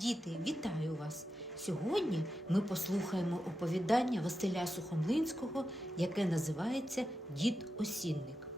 Діти, вітаю вас! Сьогодні ми послухаємо оповідання Василя Сухомлинського, яке називається Дід Осінник.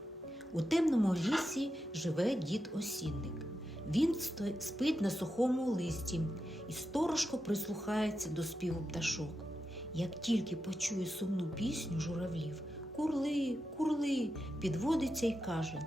У темному лісі живе дід Осінник. Він спить на сухому листі і сторожко прислухається до співу пташок. Як тільки почує сумну пісню журавлів, курли, курли, підводиться і каже: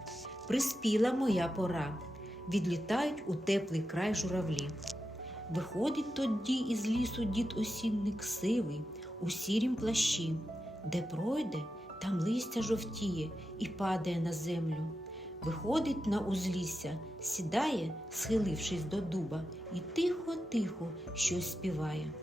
Приспіла моя пора. Відлітають у теплий край журавлі. Виходить тоді із лісу дід осінник сивий, у сірім плащі, де пройде, там листя жовтіє і падає на землю. Виходить на узлісся, сідає, схилившись до дуба, і тихо-тихо щось співає.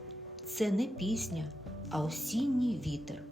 Це не пісня, а осінній вітер.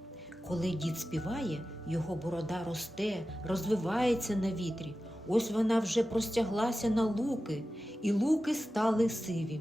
Коли дід співає, його борода росте, розвивається на вітрі. Ось вона вже простяглася на луки, і луки стали сиві.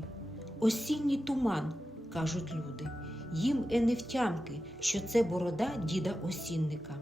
Осінній туман, кажуть люди. Їм і не втямки, що це борода діда осінника.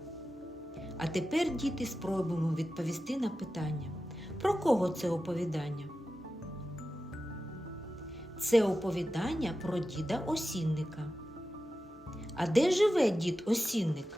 А тепер, діти, спробуємо відповісти на питання. Про кого це оповідання? Це оповідання про діда осінника. А де живе дід осінник?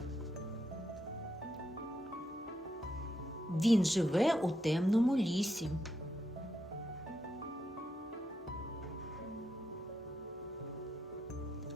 Він живе у темному лісі.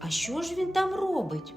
А що ж він там робить?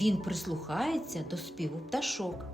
Він прислухається до співу пташок.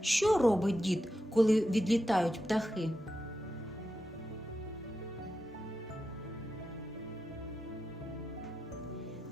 Що робить дід, коли відлітають птахи?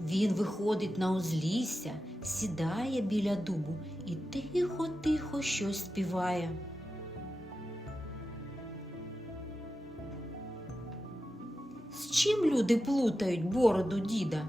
Він виходить на узлісся, сідає біля дубу і тихо-тихо щось співає. З чим люди плутають бороду діда?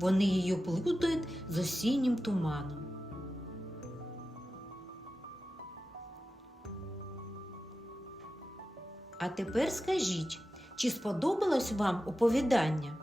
Вони її плутають з осіннім туманом. А тепер скажіть, чи сподобалось вам оповідання?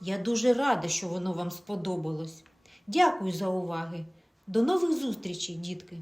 Я дуже рада, що воно вам сподобалось. Дякую за уваги. До нових зустрічей, дітки!